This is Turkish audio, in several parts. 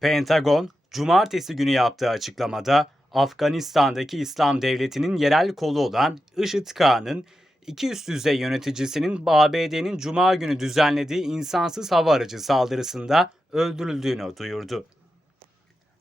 Pentagon, cumartesi günü yaptığı açıklamada Afganistan'daki İslam Devleti'nin yerel kolu olan IŞİD-K'nın iki üst düzey yöneticisinin ABD'nin cuma günü düzenlediği insansız hava aracı saldırısında öldürüldüğünü duyurdu.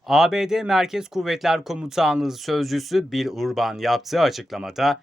ABD Merkez Kuvvetler Komutanlığı Sözcüsü Bill Urban yaptığı açıklamada,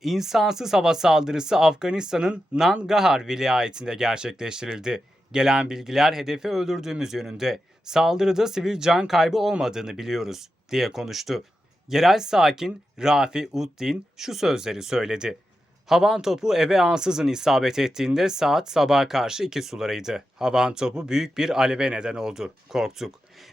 insansız hava saldırısı Afganistan'ın Nangahar vilayetinde gerçekleştirildi. Gelen bilgiler hedefi öldürdüğümüz yönünde. Saldırıda sivil can kaybı olmadığını biliyoruz, diye konuştu. Yerel sakin Rafi Uddin şu sözleri söyledi. Havan topu eve ansızın isabet ettiğinde saat sabaha karşı iki sularıydı. Havan topu büyük bir aleve neden oldu. Korktuk.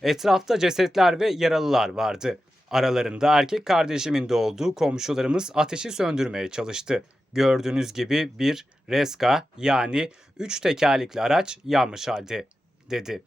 Etrafta cesetler ve yaralılar vardı. Aralarında erkek kardeşimin de olduğu komşularımız ateşi söndürmeye çalıştı. Gördüğünüz gibi bir Reska yani 3 tekerlekli araç yanmış halde, dedi.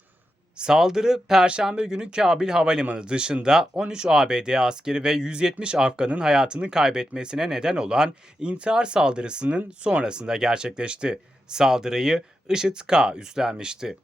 Saldırı Perşembe günü Kabil Havalimanı dışında 13 ABD askeri ve 170 Afgan'ın hayatını kaybetmesine neden olan intihar saldırısının sonrasında gerçekleşti. Saldırıyı IŞİD-K üstlenmişti.